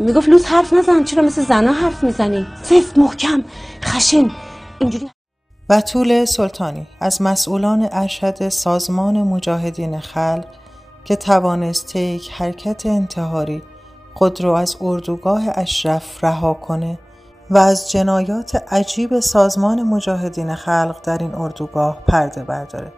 می‌گفت لوس حرف نزن چرا مثل زنا حرف می‌زنی سفت محکم خشن اینجوری بطول سلطانی از مسئولان ارشد سازمان مجاهدین خلق که توانسته یک حرکت انتحاری خود را از اردوگاه اشرف رها کنه و از جنایات عجیب سازمان مجاهدین خلق در این اردوگاه پرده برداره.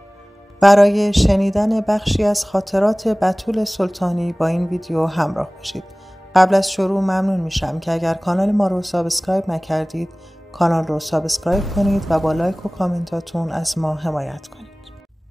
برای شنیدن بخشی از خاطرات بطول سلطانی با این ویدیو همراه باشید. قبل از شروع ممنون میشم که اگر کانال ما رو subscribe نکردید کانال رو subscribe کنید و با لایک و کامنتاتون از ما حمایت کنید.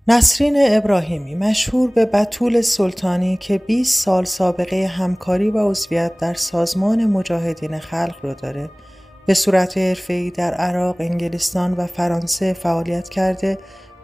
نسرین ابراهیمی مشهور به بتول سلطانی که 20 سال سابقه همکاری و عضویت در سازمان مجاهدین خلق رو داره به صورت حرفه‌ای در عراق، انگلستان و فرانسه فعالیت کرده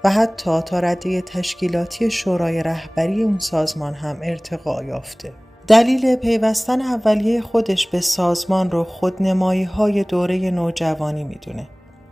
و حتی تا رده تشکیلاتی شورای رهبری اون سازمان هم ارتقا یافته. دلیل پیوستن اولیه خودش به سازمان رو خودنمایی های دوره نوجوانی می‌دونه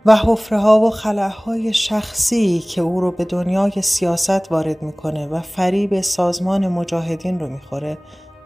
و حفره ها و خلاهای شخصی که او رو به دنیای سیاست وارد می‌کنه و فریب سازمان مجاهدین رو می‌خوره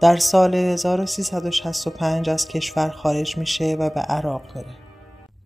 در سال 1365 از کشور خارج میشه و به عراق میره.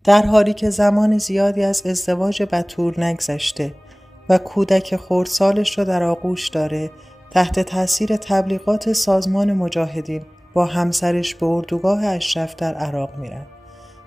در حالی که زمان زیادی از ازدواج بطور نگذشته و کودک خردسالش رو در آغوش داره تحت تاثیر تبلیغات سازمان مجاهدین با همسرش به اردوگاه اشرف در عراق میرن.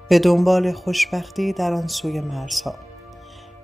به دنبال خوشبختی در آن سوی مرزها.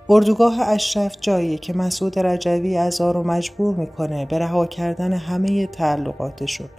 اردوگاه اشرف جایی که مسعود رجوی ازار و مجبور می‌کنه به رها کردن همه تعلقاتشون.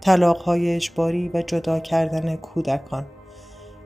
طلاقهای اجباری و جدا کردن کودکان.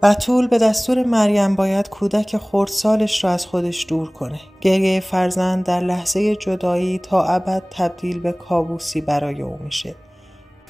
بطول به دستور مریم باید کودک خردسالش را از خودش دور کنه. گریه فرزند در لحظه جدایی تا ابد تبدیل به کابوسی برای او میشه.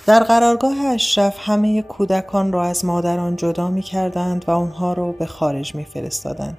در قرارگاه اشرف همه کودکان را از مادران جدا می کردند و اونها رو به خارج می فرستادند.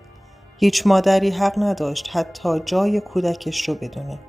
هیچ مادری حق نداشت حتی جای کودکش رو بدونه.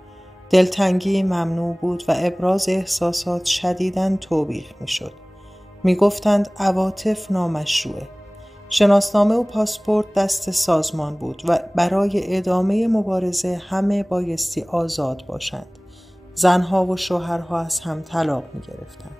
دلتنگی ممنوع بود و ابراز احساسات شدیداً توبیخ می شد. می گفتند عواطف نامشروعه. شناسنامه و پاسپورت دست سازمان بود و برای ادامه مبارزه همه بایستی آزاد باشند. زنها و شوهرها از هم طلاق می گرفتند.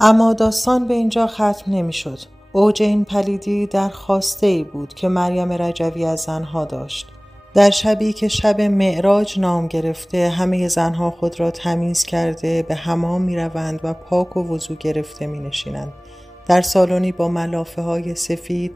اما داستان به اینجا ختم نمی شد. اوج این پلیدی در خواسته ای بود که مریم رجوی از زنها داشت. در شبی که شب معراج نام گرفته همه زنها خود را تمیز کرده به حمام می روند و پاک و وضو گرفته می نشینند. در سالنی با ملافه های سفید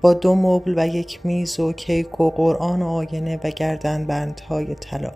با دو مبل و یک میز و کیک و قرآن و آینه و گردن بندهای طلا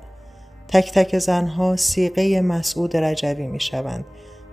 تک تک زنها سیغه مسعود رجوی می شوند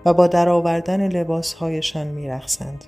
و با درآوردن لباسهایشان می رخصند.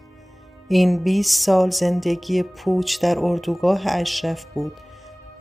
این 20 سال زندگی پوچ در اردوگاه اشرف بود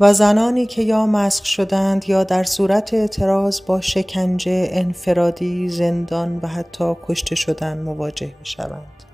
و زنانی که یا مسخ شدند یا در صورت اعتراض با شکنجه انفرادی زندان و حتی کشته شدن مواجه می شوند.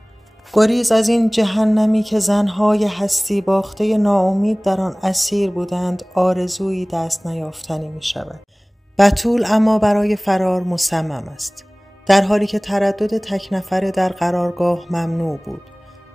گریز از این جهنمی که زنهای هستی باخته ناامید در آن اسیر بودند آرزویی دست نیافتنی می شود. بطول اما برای فرار مصمم است. در حالی که تردد تک نفره در قرارگاه ممنوع بود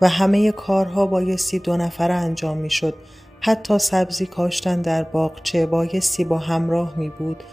و همه کارها بایستی دو نفره انجام می شد حتی سبزی کاشتن در باغچه بایستی با همراه می بود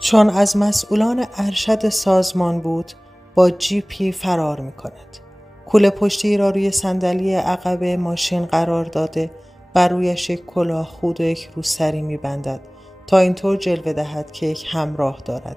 چون از مسئولان ارشد سازمان بود با جیپی فرار می کند. کوله پشتی را روی صندلی عقب ماشین قرار داده. بر رویش یک کلاه خود و یک روسری میبندد تا اینطور جلوه دهد که یک همراه دارد.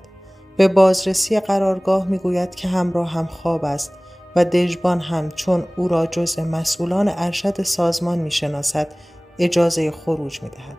به بازرسی قرارگاه می‌گوید که همراه هم خواب است و دژبان هم چون او را جز مسئولان ارشد سازمان می‌شناسد اجازه خروج می‌دهد.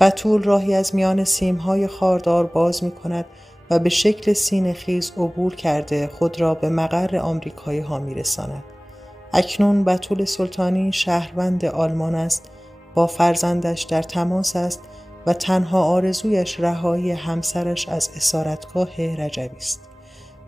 بطول راهی از میان سیمهای خاردار باز می کند و به شکل سین خیز عبور کرده خود را به مقر آمریکایی ها می رساند. اکنون بطول سلطانی شهروند آلمان است با فرزندش در تماس است و تنها آرزویش رهایی همسرش از اسارتگاه رجبی است.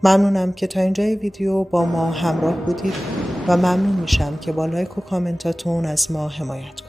ممنونم که تا اینجای ویدیو با ما همراه بودید و ممنون میشم که با لایک و کامنتاتون از ما حمایت کنید.